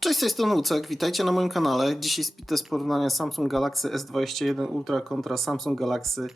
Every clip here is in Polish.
Cześć, z tej strony Lucek, witajcie na moim kanale. Dzisiaj speed test porównania Samsung Galaxy S21 Ultra kontra Samsung Galaxy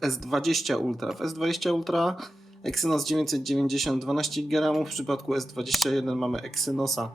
S20 Ultra. W S20 Ultra Exynos 990 12 GB, w przypadku S21 mamy Exynosa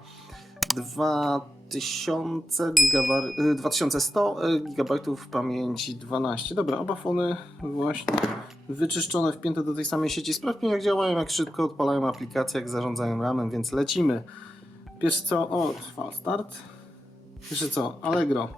2000 gigabar, y, 2100 GB pamięci 12. Dobra, oba fony właśnie wyczyszczone, wpięte do tej samej sieci. Sprawdźmy jak działają, jak szybko odpalają aplikacje, jak zarządzają ramem, więc lecimy. Pierwsze co, o, trwa start. Pierwsze co, Allegro.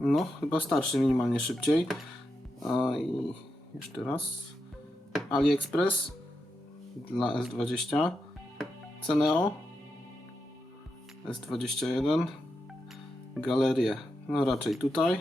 No, chyba starszy minimalnie szybciej. A, I jeszcze raz. AliExpress dla S20. Ceneo S21. Galerie, no raczej tutaj.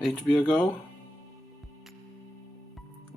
HBO Go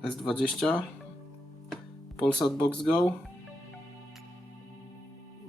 S20. Polsat Box Go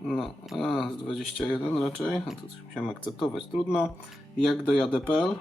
no, a, z 21 raczej. No to coś musiałem akceptować. Trudno. Jak dojadę.pl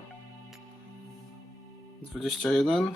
21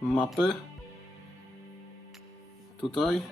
Mapy? Tutaj.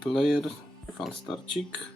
Player Falstarcik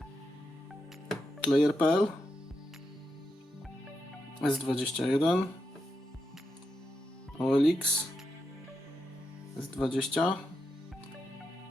Player.pl S21 OLX S20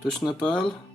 Pyszne.pl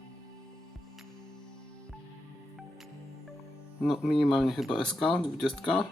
No, minimalnie chyba SK, 20.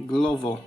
Glovo.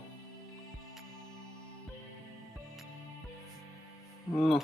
No,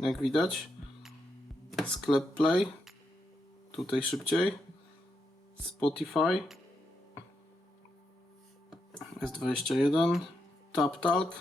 jak widać. Sklep Play. Tutaj szybciej. Spotify. S21. TapTalk.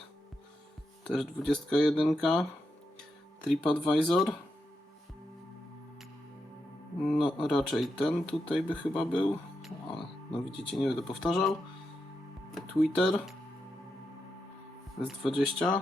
Też 21. TripAdvisor. No, raczej ten tutaj by chyba był, ale no widzicie, nie będę powtarzał. Twitter S20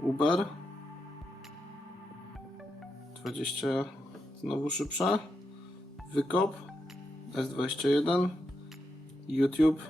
Uber 20 znowu szybsze Wykop S21 YouTube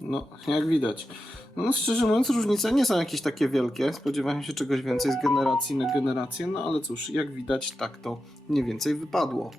no, jak widać. No, szczerze mówiąc, różnice nie są jakieś takie wielkie. Spodziewałem się czegoś więcej z generacji na generację, no ale cóż, jak widać, tak to mniej więcej wypadło.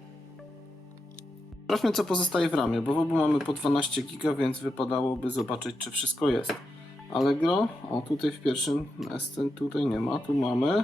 Sprawdźmy, co pozostaje w ramie, bo w obu mamy po 12 giga, więc wypadałoby zobaczyć, czy wszystko jest. Allegro, o tutaj w pierwszym, SC tutaj nie ma, tu mamy.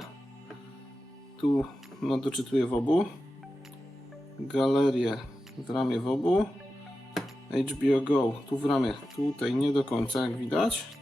Tu, no doczytuję w obu. Galerię w ramie w obu. HBO Go, tu w ramie, tutaj nie do końca jak widać.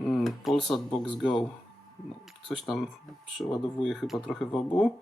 Mm, Polsat Box Go, no, coś tam przeładowuje chyba trochę w obu.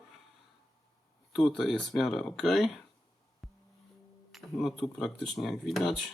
Tutaj jest w miarę ok. No tu praktycznie jak widać.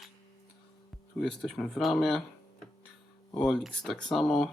Tu jesteśmy w ramie. OLX tak samo.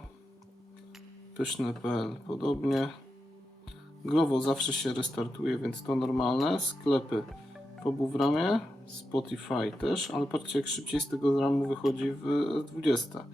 Pyszne.pl podobnie. Glovo zawsze się restartuje, więc to normalne. Sklepy w obu w ramie. Spotify też, ale patrzcie jak szybciej z tego ramu wychodzi w 20.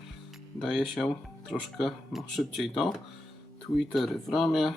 Daje się troszkę no, szybciej to. Twittery w ramie.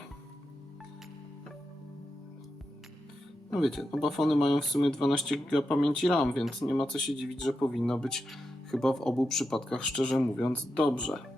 No wiecie, oba fony mają w sumie 12 GB pamięci RAM, więc nie ma co się dziwić, że powinno być chyba w obu przypadkach, szczerze mówiąc, dobrze.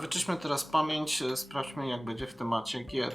Wyczyśmy teraz pamięć, e, sprawdźmy jak będzie w temacie gier.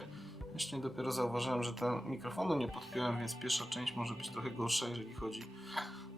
Jeszcze dopiero zauważyłem, że ten mikrofonu nie podpiąłem, więc pierwsza część może być trochę gorsza, jeżeli chodzi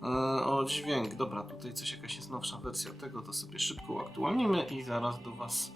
e, o dźwięk. Dobra, tutaj coś jakaś jest nowsza wersja tego, to sobie szybko uaktualnimy i zaraz do Was.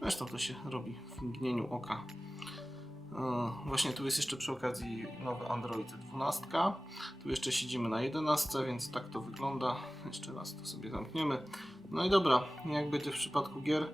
Zresztą to się robi w mgnieniu oka. E, Właśnie tu jest jeszcze przy okazji nowy Android 12. Tu jeszcze siedzimy na 11, więc tak to wygląda. Jeszcze raz to sobie zamkniemy. No i dobra, jak będzie w przypadku gier,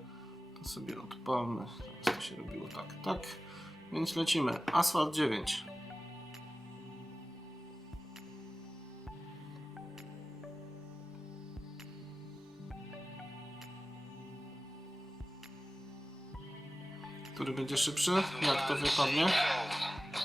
to sobie odpalmy. Teraz to się robiło tak, tak. Więc lecimy. Asphalt 9. Który będzie szybszy? Jak to wypadnie?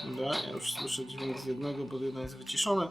Dobra, ja już słyszę dźwięk z jednego, bo jeden jest wyciszony,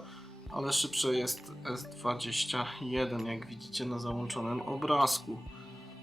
ale szybsze jest S21, jak widzicie na załączonym obrazku.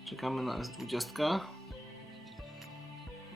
Czekamy na S20.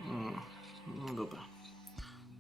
Mm, no dobra.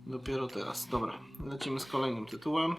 Dopiero teraz. Dobra, lecimy z kolejnym tytułem.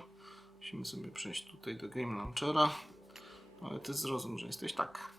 Musimy sobie przejść tutaj do Game Launchera. Ale ty zrozum, że jesteś tak.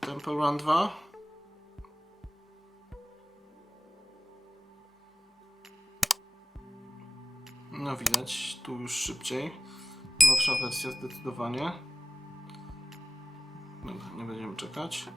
Temple Run 2. No widać, tu już szybciej. Nowsza wersja zdecydowanie. Dobra, nie będziemy czekać.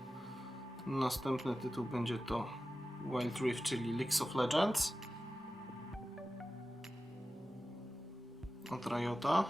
Następny tytuł będzie to Wild Rift, czyli Leagues of Legends. Od Riota.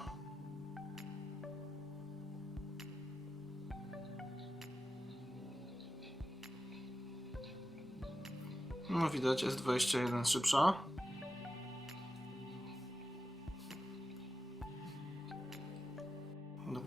No widać, S21 szybsza.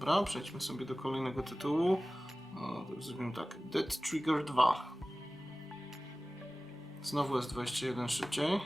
Dobra, przejdźmy sobie do kolejnego tytułu. O, to zrobimy tak. Dead Trigger 2. Znowu jest 21 szybciej.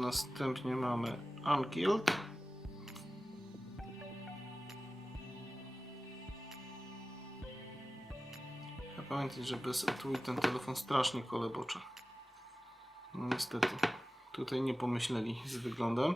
Następnie mamy Unkilled. Ja pamiętaj, że bez etui ten telefon strasznie kolebocze. No niestety. Tutaj nie pomyśleli z wyglądem.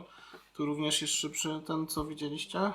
Tu również jest szybszy ten, co widzieliście.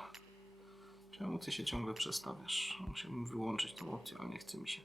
Czemu ty się ciągle przestawiasz? Musiałbym wyłączyć tą opcję, ale nie chce mi się.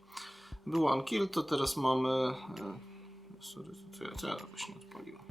Był Unkill, to teraz mamy... E, sorry, co ja, co ja właśnie odpaliłem?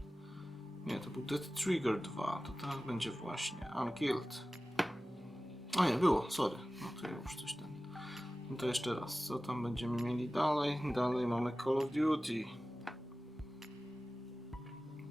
Nie, to był Dead Trigger 2, to teraz będzie właśnie Unkilled. A nie, było, sorry. No to już coś ten... No to jeszcze raz, co tam będziemy mieli dalej? Dalej mamy Call of Duty.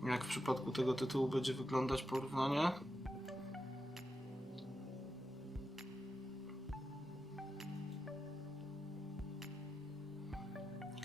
Jak w przypadku tego tytułu będzie wyglądać porównanie?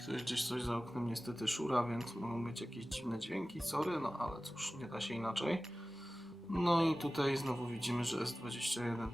Ktoś gdzieś coś za oknem niestety szura, więc mogą być jakieś dziwne dźwięki, sorry, no ale cóż, nie da się inaczej. No i tutaj znowu widzimy, że S21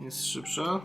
jest szybsze.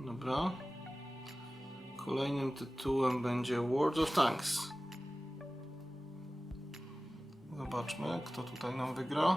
Dobra. Kolejnym tytułem będzie World of Tanks. Zobaczmy, kto tutaj nam wygra.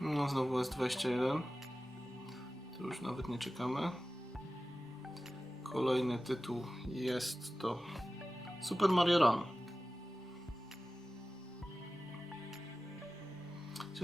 No, znowu jest 21. Tu już nawet nie czekamy. Kolejny tytuł jest to Super Mario Run.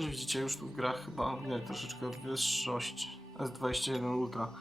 Chociaż widzicie, już tu w grach chyba nie, troszeczkę wyższość S21 Ultra.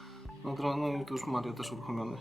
No, no i tu już Mario też uruchomiony.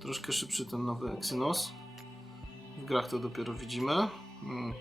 Troszkę szybszy ten nowy Exynos. W grach to dopiero widzimy. Mm.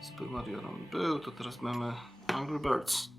Super Mario Run był, to teraz mamy Angry Birds.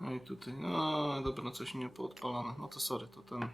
No i tutaj, no dobra, coś nie poodpalane. No to sorry, to ten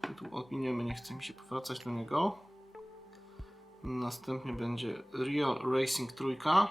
tytuł odminiemy, nie chce mi się powracać do niego. Następnie będzie Real Racing trójka.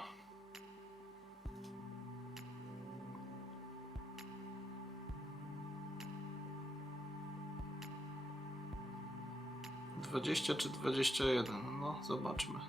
Dwadzieścia czy dwadzieścia jeden? No, zobaczmy.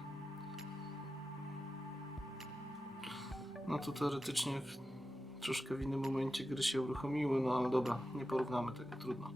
No tu teoretycznie w, troszkę w innym momencie gry się uruchomiły, no ale dobra, nie porównamy tego, trudno.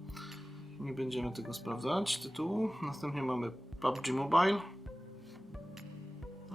Nie będziemy tego sprawdzać, tytułu. Następnie mamy PUBG Mobile.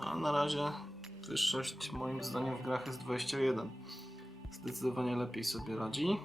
A na razie wyższość moim zdaniem w grach jest 21. Zdecydowanie lepiej sobie radzi.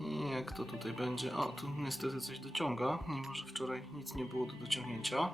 I jak to tutaj będzie? O, tu niestety coś dociąga, mimo że wczoraj nic nie było do dociągnięcia.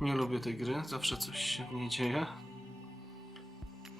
Nie lubię tej gry, zawsze coś się w niej dzieje.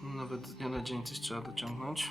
Nawet z dnia na dzień coś trzeba dociągnąć.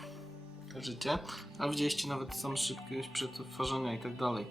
Życie. A widzieliście nawet sam szybkość przetwarzania i tak dalej.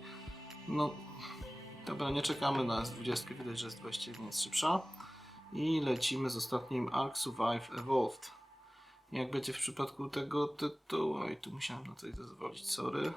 No, dobra, nie czekamy na S20, widać, że S21 jest szybsza. I lecimy z ostatnim Ark Survive Evolved. Jak będzie w przypadku tego tytułu... Oj, tu musiałem na coś zezwolić, sorry.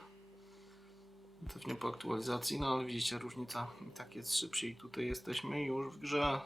Pewnie po aktualizacji, no ale widzicie, różnica i tak jest szybciej. Tutaj jesteśmy już w grze.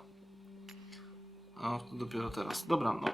A to dopiero teraz. Dobra, no.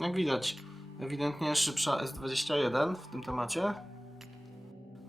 Jak widać, ewidentnie szybsza S21 w tym temacie.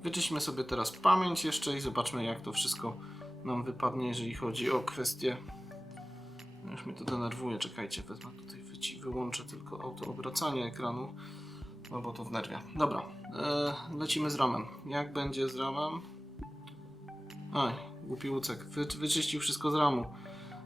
Wyczyśmy sobie teraz pamięć jeszcze i zobaczmy jak to wszystko nam wypadnie, jeżeli chodzi o kwestie... Już mnie to denerwuje, czekajcie, wezmę tutaj, wyłączę tylko auto obracanie ekranu, no bo to wnerwia. Dobra, e, lecimy z ramem. Jak będzie z ramem? Oj, głupi łucek, Wy, wyczyścił wszystko z ramu.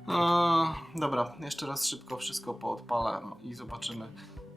E, dobra, jeszcze raz szybko wszystko poodpalę i zobaczymy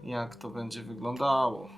jak to będzie wyglądało.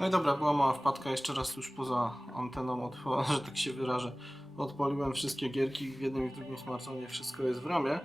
No i dobra, była mała wpadka, jeszcze raz już poza anteną, że tak się wyrażę, Odpaliłem wszystkie gierki w jednym i w drugim smartfonie, wszystko jest w ramie.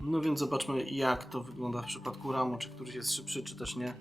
No więc zobaczmy jak to wygląda w przypadku ramu, czy któryś jest szybszy, czy też nie.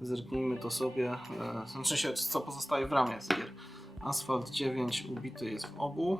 Zerknijmy to sobie, e, w sensie co pozostaje w ramie z gier. Asphalt 9 ubity jest w obu.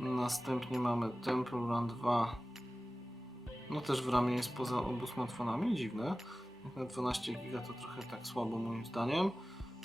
Następnie mamy Temple Run 2. No też w ramie jest poza obu smartfonami, dziwne. Na 12 giga to trochę tak słabo moim zdaniem.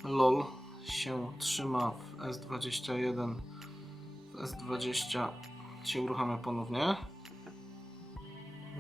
LOL się trzyma w S21. W S20 się uruchamia ponownie.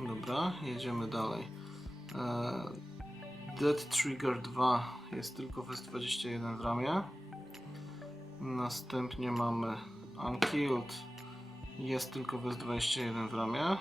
Dobra, jedziemy dalej. Eee, Dead Trigger 2 jest tylko w S21 w ramię. Następnie mamy Unkilled jest tylko w S21 w ramię.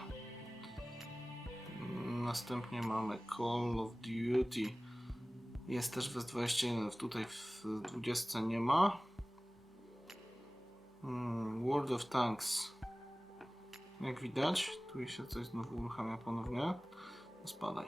Następnie mamy Call of Duty jest też w S21, tutaj w 20 nie ma. Hmm, World of Tanks jak widać, tu się coś znowu uruchamia ponownie. Spadaj.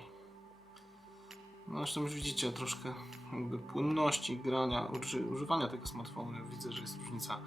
No zresztą już widzicie troszkę jakby płynności grania, uży, używania tego smartfonu. Ja widzę, że jest różnica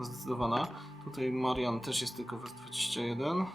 zdecydowana. Tutaj Marian też jest tylko w S21.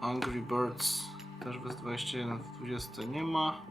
Angry Birds też w S21 w 20 nie ma.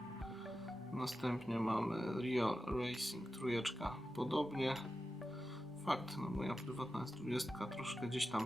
Następnie mamy Real Racing trójeczka podobnie. Fakt, no moja prywatna jest 20 troszkę gdzieś tam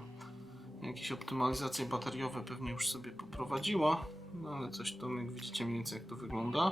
jakieś optymalizacje bateriowe pewnie już sobie poprowadziła, no ale coś tam jak widzicie mniej więcej jak to wygląda.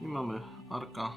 I mamy arka,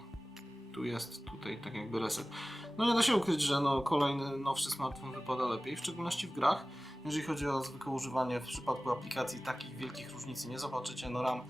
tu jest, tutaj tak jakby reset. No nie da się ukryć, że no kolejny nowszy smartfon wypada lepiej, w szczególności w grach. Jeżeli chodzi o zwykłe używanie w przypadku aplikacji takich wielkich różnic nie zobaczycie, no RAM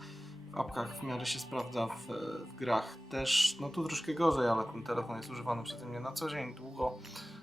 apkach w miarę się sprawdza w, w grach też, no tu troszkę gorzej, ale ten telefon jest używany przeze mnie na co dzień długo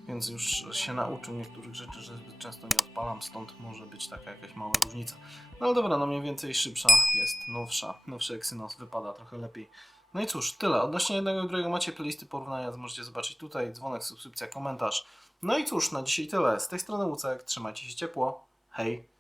więc już się nauczył niektórych rzeczy, że zbyt często nie odpalam, stąd może być taka jakaś mała różnica. No ale dobra, no mniej więcej szybsza jest, nowsza, nowszy Exynos wypada trochę lepiej. No i cóż, tyle. Odnośnie jednego i drugiego macie playlisty porównania, możecie zobaczyć tutaj, dzwonek, subskrypcja, komentarz. No i cóż, na dzisiaj tyle. Z tej strony Łucek, trzymajcie się ciepło, hej!